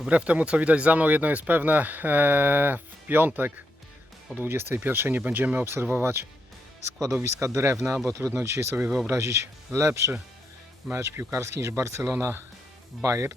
Wbrew temu, co widać za mną, jedno jest pewne. e, W piątek o 21 nie będziemy obserwować składowiska drewna, bo trudno dzisiaj sobie wyobrazić lepszy mecz piłkarski niż Barcelona-Bayern.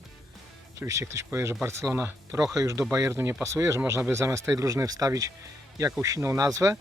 Oczywiście ktoś powie, że Barcelona trochę już do Bayernu nie pasuje, że można by zamiast tej drużyny wstawić jakąś inną nazwę,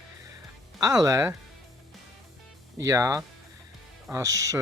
ale ja aż e,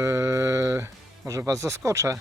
może Was zaskoczę,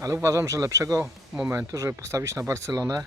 ale uważam, że lepszego momentu, żeby postawić na Barcelonę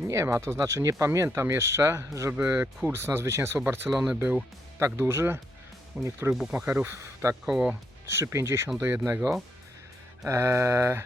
nie ma. To znaczy nie pamiętam jeszcze, żeby kurs na zwycięstwo Barcelony był tak duży. U niektórych bookmacherów tak około 3,50 do 1. Eee,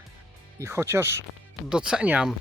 I chociaż doceniam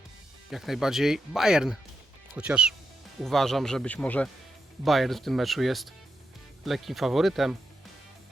jak najbardziej Bayern, chociaż uważam, że być może Bayern w tym meczu jest lekkim faworytem,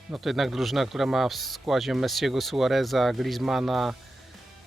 no to jednak drużyna, która ma w składzie Messiego, Suareza, Griezmana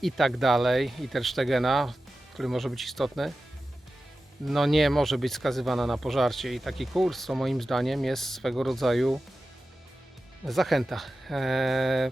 i tak dalej, i Ter Stegena, który może być istotny, no nie może być skazywana na pożarcie i taki kurs to moim zdaniem jest swego rodzaju zachęta. Eee,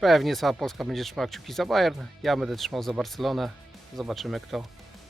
pewnie cała Polska będzie trzymała kciuki za Bayern, ja będę trzymał za Barcelonę, zobaczymy kto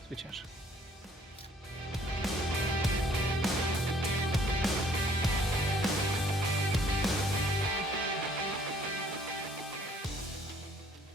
zwycięży.